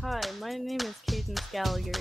Hi, my name is Kadence Gallagher,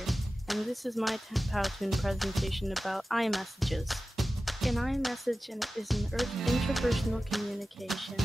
and this is my Powtoon presentation about I messages. An I message is an er- interpersonal communication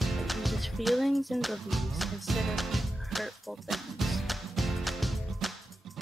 that uses feelings and beliefs instead of hurtful things.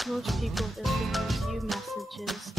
Most people, if they use you messages,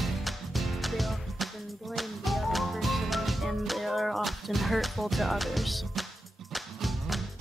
they often blame the other person and they are often hurtful to others.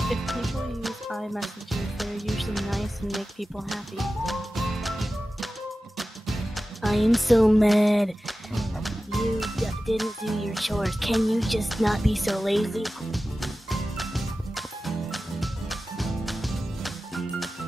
If people use I messages, they're usually nice and make people happy. I am so mad. You didn't do your chores. Can you just not be so lazy?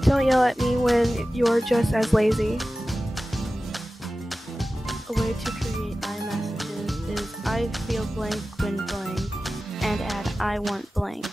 Don't yell at me when you're just as lazy. A way to create I messages is I feel blank when blank and add I want blank.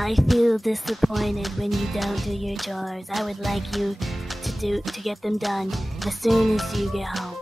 I feel disappointed when you don't do your chores. I would like you to do to get them done as soon as you get home.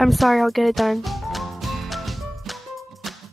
I'm sorry, I'll get it done.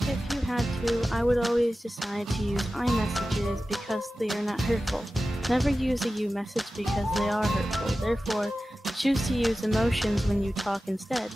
If you had to, I would always decide to use I messages because they are not hurtful. Never use a you message because they are hurtful. Therefore, choose to use emotions when you talk instead.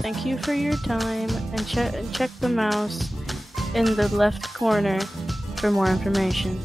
Thank you for your time and, che- and check the mouse in the left corner for more information.